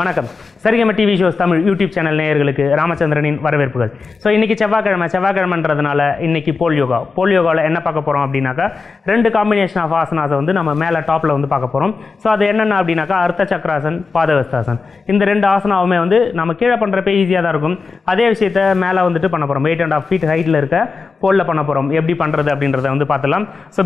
வணக்கம். Saregama TV shows Tamil YouTube channel நேயர்களுக்கு ராமச்சந்திரனின் வரவேற்புகள். ஸோ இன்றைக்கி செவ்வாய்க்கிழமை செவ்வாய்க்கிழமைன்றதுனால இன்னைக்கு போல் யோகா. போல் யோகாவில் என்ன பார்க்க போகிறோம் அப்படின்னாக்கா ரெண்டு காம்பினேஷன் ஆஃப் ஆசனாஸை வந்து நம்ம மேலே டாப்பில் வந்து பார்க்க போகிறோம் ஸோ அது என்னென்ன அப்படின்னாக்கா அர்த்த சக்கராசன் பாதவஸ்தாசன் இந்த ரெண்டு ஆசனாவுமே வந்து நம்ம கீழே பண்ணுறப்ப ஈஸியாக தான் இருக்கும். அதே விஷயத்த மேலே வந்துட்டு பண்ண போகிறோம் எயிட் அண்ட் ஆஃப் ஃபீட் ஹைட்டில் இருக்க போலில் பண்ண போகிறோம் எப்படி பண்ணுறது அப்படின்றத வந்து பார்த்துலாம் ஸோ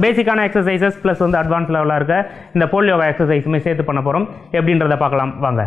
பேசிக்கான எக்ஸசைசஸ் ப்ளஸ் வந்து அட்வான்ஸ் லெவலாக இருக்க இந்த போல் யோகா எக்ஸசைஸுமே சேர்த்து பண்ண போகிறோம் எப்படின்றத பார்க்கலாம். வாங்க.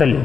சொல்லு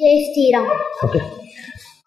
ஜெய் ஸ்ரீராம். ஓகே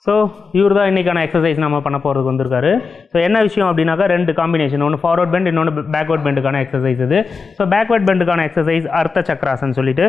ஸோ இவர் தான் இன்றைக்கான எக்ஸசைஸ் நம்ம பண்ண போகிறதுக்கு வந்திருக்காரு. ஸோ என்ன விஷயம் அப்படின்னாக்கா ரெண்டு காம்பினேஷன் ஒன்று ஃபார்வர்ட் பெண்ட் இன்னொன்று பேக்வர்ட் பெண்டுக்கான எக்ஸசைஸ் இது. ஸோ பேக்வர்ட் பெண்டுக்கான எக்ஸசைஸ் அர்த்த சக்கராசன் சொல்லிட்டு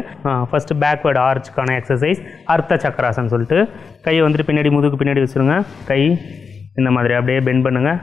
ஃபஸ்ட்டு பேக்வர்ட் ஆர்ச்சுக்கான எக்ஸசைஸ் அர்த்த சக்கராசன் சொல்லிட்டு. கையை வந்துட்டு பின்னாடி முதுகு பின்னாடி வச்சுருங்க. கை இந்த மாதிரி அப்படியே பெண்ட் பண்ணுங்கள்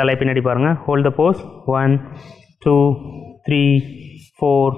தலை பின்னாடி பாருங்கள் hold the pose one two three four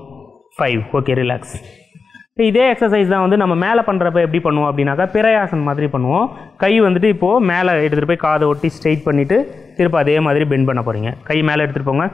five okay relax இதே எக்ஸசைஸ் தான் வந்து நம்ம மேலே பண்ணுறப்ப எப்படி பண்ணுவோம் அப்படின்னாக்கா பிரயாசன் மாதிரி பண்ணுவோம். கை வந்துட்டு இப்போது மேலே எடுத்துகிட்டு போய் காதை ஒட்டி ஸ்ட்ரைட் பண்ணிவிட்டு திரும்ப அதே மாதிரி பெண்ட் பண்ண போகிறீங்க கை மேலே எடுத்துகிட்டு போங்க.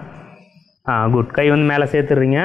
ஆ குட் கை வந்து மேலே சேர்த்துடுறீங்க.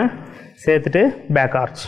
சேர்த்துட்டு back arch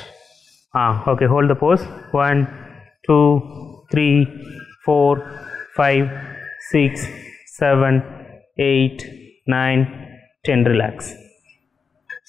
ah okay hold the pose one two three four five six seven eight nine ten relax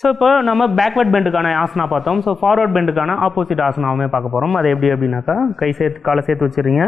so இப்போ நம்ம பேக்வர்ட் பெண்டுக்கான ஆசனா பார்த்தோம். ஸோ ஃபார்வர்ட் பெண்டுக்கான ஆப்போசிட் ஆசனாவுமே பார்க்க போகிறோம் அது எப்படி அப்படின்னாக்கா கை சேர்த்து காலை சேர்த்து வச்சுருங்க.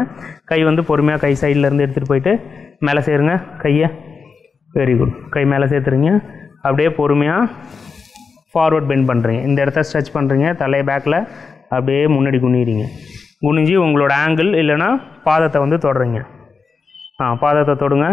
கை வந்து பொறுமையாக கை சைடில் இருந்து எடுத்துகிட்டு போயிட்டு மேலே சேருங்க. கையை வெரி குட் கை மேலே சேர்த்துறீங்க அப்படியே பொறுமையாக ஃபார்வர்ட் பெண்ட் பண்ணுறீங்க இந்த இடத்த ஸ்ட்ரெச் பண்ணுறீங்க தலையை பேக்கில் அப்படியே முன்னாடி குனிறீங்க குனிஞ்சு உங்களோட ஆங்கிள் இல்லைன்னா பாதத்தை வந்து தொடுறீங்க. ஆ பாதத்தை தொடுங்க.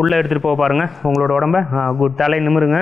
உள்ளே எடுத்துகிட்டு போக பாருங்கள் உங்களோட உடம்ப குட் தலை நிமிருங்க.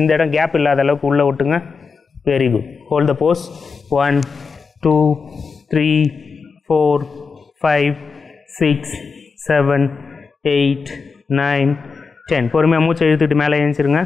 இந்த இடம் கேப் இல்லாத அளவுக்கு உள்ளே விட்டுங்க very good hold the pose one two three four five six seven eight nine ten பொறுமையாக மூச்சை இழுத்துக்கிட்டு மேலே எழுந்திருங்க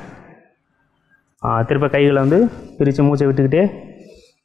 திருப்ப திரும்ப கைகளை வந்து பிரித்து மூச்சை விட்டுக்கிட்டே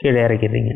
கீழே இறக்கிடுறீங்க.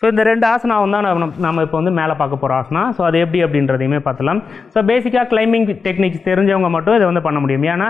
ஸோ இந்த ரெண்டு ஆசனாவும் தான் நம்ம நம்ம இப்போ வந்து மேலே பார்க்க போகிற ஆசனா. ஸோ அது எப்படி அப்படின்றதையுமே பார்த்துலாம். ஸோ பேசிக்காக கிளைம்பிங் டெக்னிக்ஸ் தெரிஞ்சவங்க மட்டும் இதை வந்து பண்ண முடியும். ஏன்னா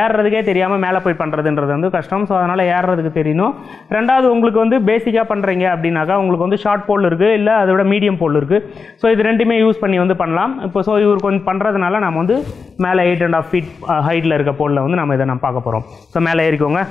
ஏறுறதுக்கே தெரியாமல் மேலே போய் பண்ணுறதுன்றது வந்து கஷ்டம். ஸோ அதனால் ஏறுறதுக்கு தெரியணும். ரெண்டாவது உங்களுக்கு வந்து பேசிக்காக பண்ணுறீங்க அப்படின்னாக்கா உங்களுக்கு வந்து ஷார்ட் போல் இருக்குது இல்லை அதோட மீடியம் போல் இருக்குது ஸோ இது ரெண்டுமே யூஸ் பண்ணி வந்து பண்ணலாம். இப்போ ஸோ இவர் கொஞ்சம் பண்ணுறதுனால நம்ம வந்து மேலே எயிட் அண்ட் ஆஃப் ஃபீட் ஹைட்டில் இருக்க போலில் வந்து நம்ம இதை நம்ம பார்க்க போகிறோம் ஸோ மேலே ஏறிக்கோங்க.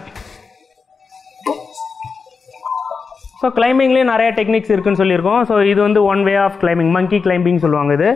ஸோ கிளைம்பிங்லேயும் நிறைய டெக்னிக்ஸ் இருக்குன்னு சொல்லியிருக்கோம். ஸோ இது வந்து one way of climbing monkey climbing சொல்லுவாங்க இது.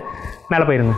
மேலே போயிருங்க.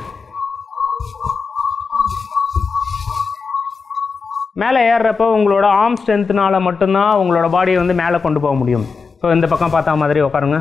மேலே ஏறுறப்போ உங்களோட ஆர்ம் ஸ்ட்ரென்த்னால மட்டும்தான் உங்களோட பாடியை வந்து மேலே கொண்டு போக முடியும். ஸோ இந்த பக்கம் பார்த்தா மாதிரி உட்காருங்க.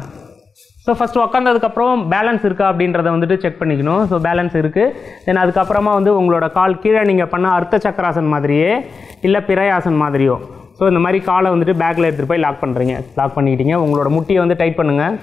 ஸோ ஃபஸ்ட்டு உட்காந்ததுக்கப்புறம் பேலன்ஸ் இருக்கா அப்படின்றத வந்துட்டு செக் பண்ணிக்கணும். ஸோ பேலன்ஸ் இருக்குது தென் அதுக்கப்புறமா வந்து உங்களோட கால் கீழே நீங்கள் பண்ண அர்த்த சக்கராசன் மாதிரியே இல்லை பிரயாசன் மாதிரியோ. ஸோ இந்த மாதிரி காலை வந்துட்டு பேக்கில் எடுத்துகிட்டு போய் லாக் பண்ணுறீங்க லாக் பண்ணிக்கிட்டீங்க. உங்களோட முட்டியை வந்து டைட் பண்ணுங்கள்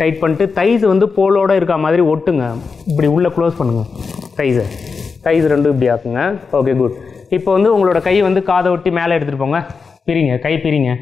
டைட் பண்ணிட்டு தைஸ் வந்து போலோட இருக்க மாதிரி ஒட்டுங்க. இப்படி உள்ளே க்ளோஸ் பண்ணுங்கள் தைஸை தைஸ் ரெண்டும் இப்படி ஆக்குங்க. ஓகே குட் இப்போ வந்து உங்களோட கை வந்து காதை ஒட்டி மேலே எடுத்துகிட்டு போங்க. பிரிங்க. கை பிரிங்க.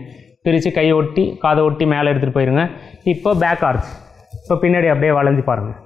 பிரித்து கை ஒட்டி காதை ஒட்டி மேலே எடுத்துகிட்டு போயிருங்க. இப்போ பேக் ஆர்ச் இப்போ பின்னாடி அப்படியே வளைஞ்சு பாருங்கள்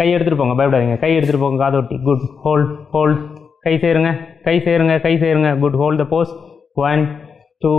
கை எடுத்துகிட்டு போங்க. பயப்படாதீங்க. கை எடுத்துகிட்டு போங்க காதை ஒட்டி. குட் ஹோல்ட் ஹோல்ட் கை சேருங்க. கை சேருங்க. கை சேருங்க. Good hold the pose one two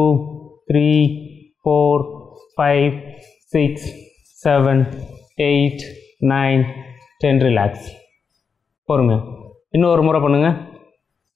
three four five six seven eight nine ten relax இன்னும் ஒரு முறை பண்ணுங்கள்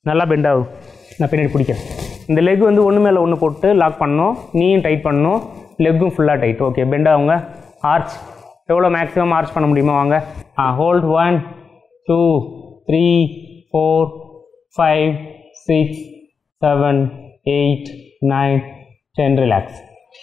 நல்லா பெண்ட் ஆகும் நான் பின்னாடி பிடிக்கிறேன். இந்த லெக் வந்து ஒன்று மேலே ஒன்று போட்டு லாக் பண்ணணும். நீயும் டைட் பண்ணணும். லெக்கும் ஃபுல்லாக டைட் ஓகே பெண்ட் ஆகுங்க. ஆர்ச் எவ்வளோ மேக்ஸிமம் ஆர்ச் பண்ண முடியுமோ வாங்க. ஆ hold one two three four five six seven eight nine ten relax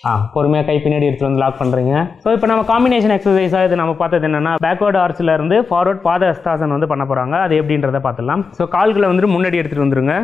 ah பொறுமையாக கை பின்னாடி எடுத்துகிட்டு வந்து லாக் பண்ணுறீங்க ஸோ இப்போ நம்ம காம்பினேஷன் எக்ஸசைஸாக இது நம்ம பார்த்தது என்னென்னா பேக்வர்ட் ஆர்ச்சில் இருந்து ஃபார்வர்ட் பாத அஸ்தாசன் வந்து பண்ண போகிறாங்க அது எப்படின்றத பார்த்துடலாம். ஸோ கால்களை வந்துட்டு முன்னாடி எடுத்துகிட்டு வந்துருங்க.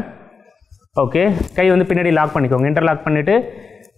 ஓகே கை வந்து பின்னாடி லாக் பண்ணிக்கோங்க. இன்டர்லாக் பண்ணிவிட்டு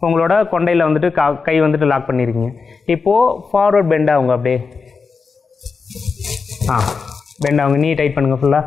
உங்களோட கொண்டையில் வந்துட்டு கா கை வந்துட்டு லாக் பண்ணியிருக்கீங்க இப்போது ஃபார்வர்ட் பெண்ட் ஆகுங்க அப்படியே. ஆ பெண்ட் ஆகுங்க. நீ டைட் பண்ணுங்கள் ஃபுல்லாக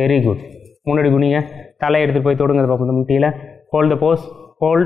வெரி குட் முன்னாடி குனிங்க. தலை எடுத்துகிட்டு போய் தொடுங்க. பார்ப்போம் முட்டியில். Hold the pose hold.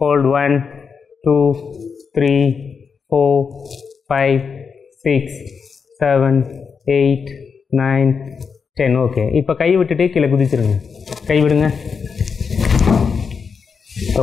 Hold one two three four five six seven eight nine ten okay இப்போ கை விட்டுட்டு கீழே குதிச்சிருங்க. கை விடுங்க.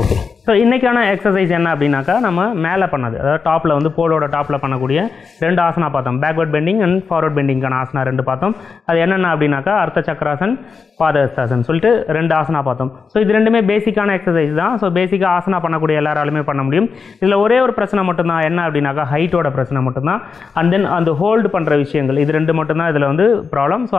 ஓகே ஸோ இன்றைக்கான எக்ஸசைஸ் என்ன அப்படின்னாக்கா நம்ம மேலே பண்ணது. அதாவது டாப்பில் வந்து போலோட டாப்பில் பண்ணக்கூடிய ரெண்டு ஆசனா பார்த்தோம். பேக்வர்ட் பெண்டிங் அண்ட் ஃபார்வர்ட் பெண்டிங்கான ஆசனா ரெண்டு பார்த்தோம். அது என்னென்ன அப்படின்னாக்கா அர்த்த சக்கராசன் பாதஹஸ்தாசன் சொல்லிட்டு ரெண்டு ஆசனா பார்த்தோம். ஸோ இது ரெண்டுமே பேசிக்கான எக்ஸசைஸ் தான். ஸோ பேசிக்காக ஆசனா பண்ணக்கூடிய எல்லாராலுமே பண்ண முடியும். இதில் ஒரே ஒரு பிரச்சனை மட்டும்தான். என்ன அப்படின்னாக்கா ஹைட்டோட பிரச்சனை மட்டும்தான். அண்ட் தென் அந்த ஹோல்டு பண்ணுற விஷயங்கள் இது ரெண்டு மட்டும்தான் இதில் வந்து ப்ராப்ளம் ஸோ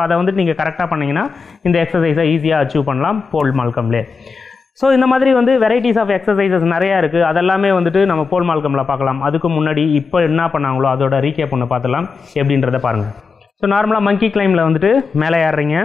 அதை வந்து நீங்கள் கரெக்டாக பண்ணீங்கன்னா இந்த எக்ஸசைஸை ஈஸியாக அச்சீவ் பண்ணலாம். போல் மால்கம்லே. ஸோ இந்த மாதிரி வந்து வெரைட்டிஸ் ஆஃப் எக்ஸசைசஸ் நிறையா இருக்குது அதெல்லாமே வந்துட்டு நம்ம போல் மால்கமில் பார்க்கலாம். அதுக்கு முன்னாடி இப்போ என்ன பண்ணாங்களோ அதோட ரீகேப் ஒன்று பார்த்துலாம் எப்படின்றத பாருங்கள் ஸோ நார்மலாக மங்கி கிளைமில் வந்துட்டு மேலே ஏறுறீங்க.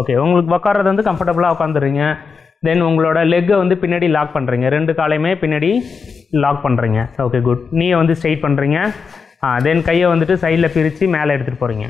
ஓகே உங்களுக்கு உட்கார்றது வந்து கம்ஃபர்டபுளாக உட்காந்துறீங்க தென் உங்களோட லெக்கை வந்து பின்னாடி லாக் பண்ணுறீங்க ரெண்டு காலையுமே பின்னாடி லாக் பண்ணுறீங்க ஓகே குட் நீயை வந்து ஸ்ட்ரெயிட் பண்ணுறீங்க ஆ தென் கையை வந்துட்டு சைடில் பிரித்து மேலே எடுத்துகிட்டு போகிறீங்க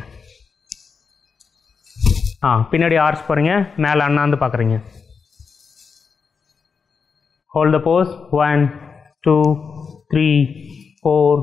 ஆ பின்னாடி ஆர்ஸ் போகிறீங்க மேலே அண்ணாந்து பார்க்குறீங்க hold the pose one two three four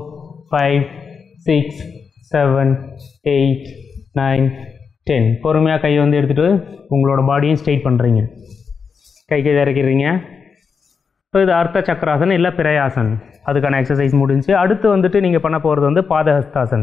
five six seven eight nine ten பொறுமையாக கை வந்து எடுத்துகிட்டு உங்களோட பாடியும் ஸ்ட்ரைட் பண்ணுறீங்க கை கை இறக்கிறீங்க ஸோ இது அர்த்த சக்கராசன் இல்லை பிரயாசன். அதுக்கான எக்ஸசைஸ் முடிஞ்சு அடுத்து வந்துட்டு நீங்கள் பண்ண போகிறது வந்து பாதஹஸ்தாசன்.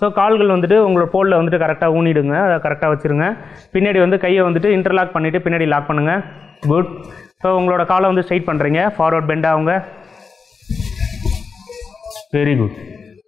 ஸோ கால்கள் வந்துட்டு உங்களோட போலில் வந்துட்டு கரெக்டாக ஊனிடுங்க அதை கரெக்டாக வச்சுருங்க. பின்னாடி வந்து கையை வந்துட்டு இன்டர்லாக் பண்ணிவிட்டு பின்னாடி லாக் பண்ணுங்கள் குட் ஸோ உங்களோட காலை வந்து ஸ்ட்ரைட் பண்ணுறீங்க ஃபார்வர்ட் பெண்ட் ஆகுங்க. வெரி குட்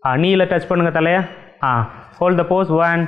ஆ நீல டச் பண்ணுங்கள் தலையை. ஆ hold the pose one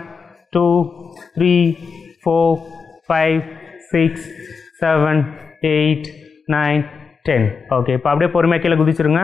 two three four five six seven eight nine ten okay இப்போ அப்படியே பொறுமையாக கீழே குதிச்சிருங்க.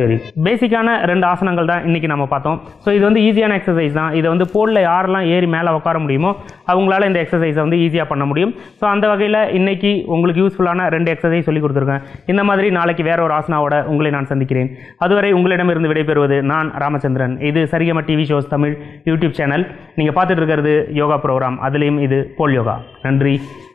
சரி. பேசிக்கான ரெண்டு ஆசனங்கள் தான் இன்றைக்கி நம்ம பார்த்தோம். ஸோ இது வந்து ஈஸியான எக்ஸசைஸ் தான். இதை வந்து போலில் யாரெல்லாம் ஏறி மேலே உட்கார முடியுமோ அவங்களால இந்த எக்ஸசைஸை வந்து ஈஸியாக பண்ண முடியும். ஸோ அந்த வகையில் இன்றைக்கி உங்களுக்கு யூஸ்ஃபுல்லான ரெண்டு எக்ஸசைஸ் சொல்லி கொடுத்துருக்கேன். இந்த மாதிரி நாளைக்கு வேற ஒரு ஆசனாவோட உங்களை நான் சந்திக்கிறேன். அதுவரை உங்களிடமிருந்து விடைபெறுவது நான் ராமச்சந்திரன். இது Saregama TV shows Tamil YouTube channel நீங்கள் பார்த்துட்டு இருக்கிறது யோகா ப்ரோக்ராம் அதுலேயும் இது போல் யோகா நன்றி.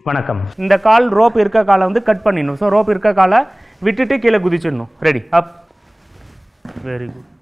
வணக்கம். இந்த கால் ரோப் இருக்க காலை வந்து கட் பண்ணிடணும். ஸோ ரோப் இருக்க காலை விட்டுட்டு கீழே குதிச்சிடணும். Ready up very good